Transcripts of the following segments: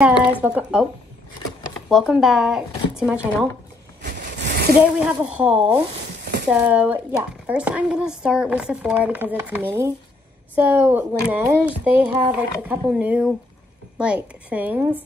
guys welcome oh welcome back to my channel. Today we have a haul so yeah first i'm gonna start with sephora because it's mini. So laneige they have like a couple new like things.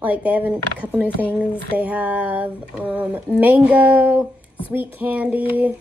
Like they have a couple new things. They have um, mango sweet candy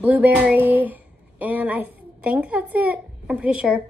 blueberry and i think that's it i'm pretty sure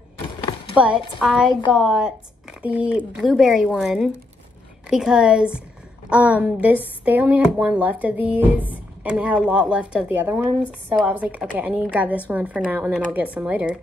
but i got the blueberry one because um, this they only had one left of these and they had a lot left of the other ones. So I was like, okay, I need to grab this one for now and then I'll get some later.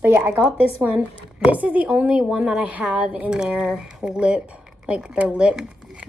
But yeah, I got this one. This is the only one that I have in their lip, like their lip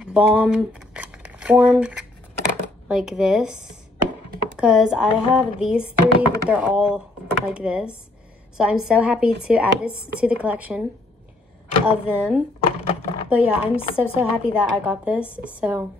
balm form, like this. Because I have these three, but they're all like this. So I'm so happy to add this to the collection of them. But yeah, I'm so, so happy that I got this. So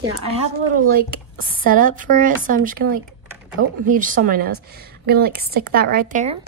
yeah, I have a little like setup for it. So I'm just gonna like, oh, you just saw my nose. I'm gonna like stick that right there.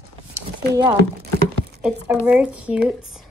So yeah, it's a very cute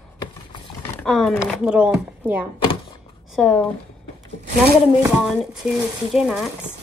um, little, yeah. So now I'm gonna move on to TJ Maxx.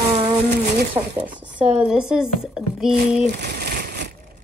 Um, me start with this. So this is the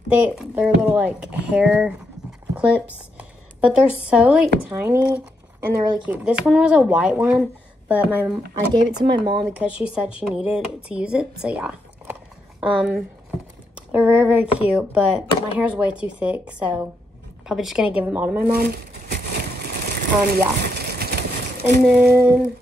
they they're little like hair clips, but they're so like tiny and they're really cute. This one was a white one, but my I gave it to my mom because she said she needed to use it. So yeah, um, they're very very cute, but my hair is way too thick, so probably just gonna give them all to my mom. Um, yeah, and then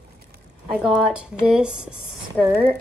I got this skirt.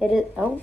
It is oh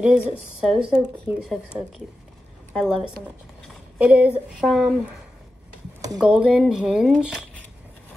it is so, so cute. So, so cute. I love it so much. It is from Golden Hinge.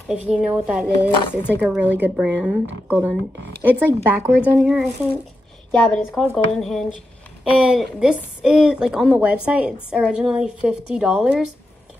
If you know what that is, it's like a really good brand. Golden. It's like backwards on here, I think. Yeah, but it's called Golden Hinge. And this is like on the website, it's originally $50.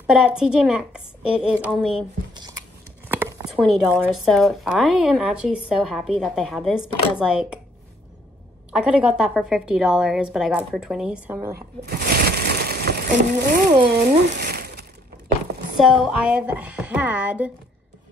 But at TJ Maxx, it is only $20. So I am actually so happy that they have this because like I could have got that for $50, but I got it for 20 so I'm really happy. And then, so I have had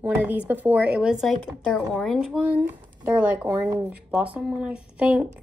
one of these before. It was like their orange one. They're like orange blossom one, I think.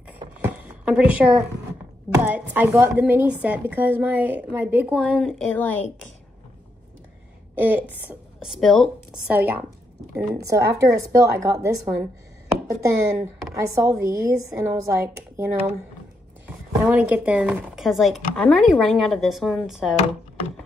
I'm pretty sure. But I got the mini set because my, my big one, it like, it's spilt. So yeah. And so after it spilt, I got this one. But then I saw these and I was like, you know, I want to get them because like I'm already running out of this one. So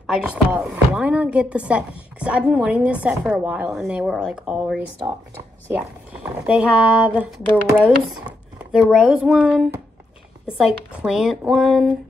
I just thought, why not get the set? Because I've been wanting this set for a while and they were like all restocked. So yeah, they have the rose, the rose one. It's like plant one,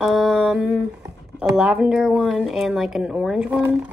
um, a lavender one, and like an orange one.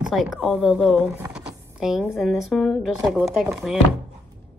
It's like all the little things. And this one just like looked like a plant.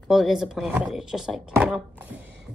Well, it is a plant, but it's just like, you know,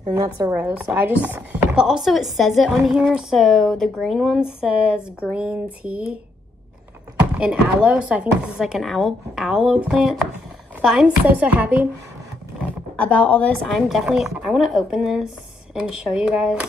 and that's a rose. So I just, but also it says it on here. So the green one says green tea and aloe. So I think this is like an aloe, aloe plant. But I'm so, so happy about all this. I'm definitely, I want to open this and show you guys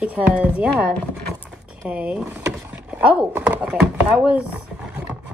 because, yeah. Okay. Oh, okay. That was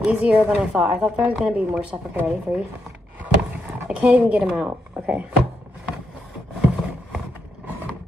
easier than I thought. I thought there was going to be more stuff. Okay, ready? Three, I can't even get them out. Okay.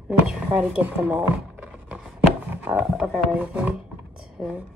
Let me try to get them all. Uh, okay, ready? Three, two.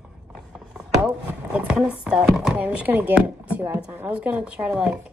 Oh, it's kind of stuck. Okay, I'm just going to get two at a time. I was going to try to, like,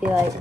be like,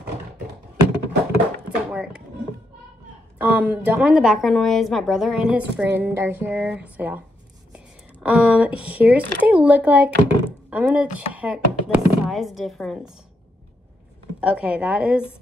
it didn't work. Um, don't mind the background noise. My brother and his friend are here, so yeah. Um, here's what they look like. I'm gonna check the size difference. Okay, that is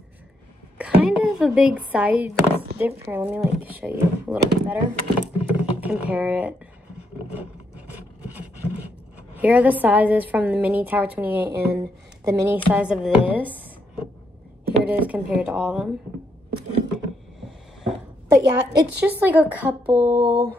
kind of a big size difference. Let me like show you a little bit better. Compare it. Here are the sizes from the mini Tower 28 and the mini size of this. Here it is compared to all of them. But yeah, it's just like a couple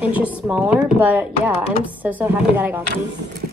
inches smaller. But yeah, I'm so, so happy that I got these.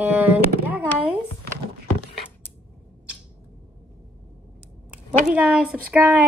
And yeah, guys. Love you guys. Subscribe.